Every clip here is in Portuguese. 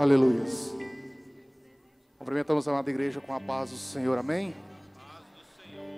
Aleluias. Cumprimentamos a amada igreja com a paz do Senhor, amém?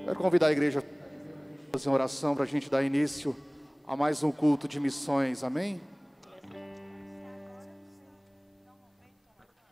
Quero convidar a igreja a fazer uma oração para a gente dar início a mais um culto de missões, amém?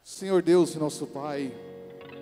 Senhor Deus e nosso Pai,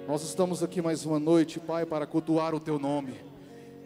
nós estamos aqui mais uma noite, Pai, para cultuar o Teu nome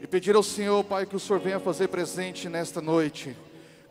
e pedir ao Senhor, Pai, que o Senhor venha fazer presente nesta noite.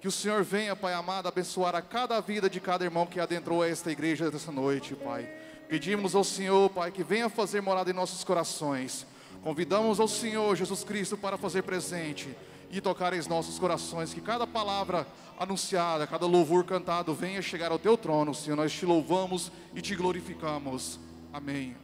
Que o Senhor venha, Pai amado, abençoar a cada vida de cada irmão que adentrou esta igreja dessa noite, Pai. Pedimos ao Senhor, Pai, que venha fazer morada em nossos corações. Convidamos ao Senhor Jesus Cristo para fazer presente e tocar em nossos corações. Que cada palavra anunciada, cada louvor cantado venha chegar ao teu trono, Senhor. Nós te louvamos e te glorificamos. Amém.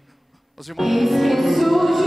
Os irmãos.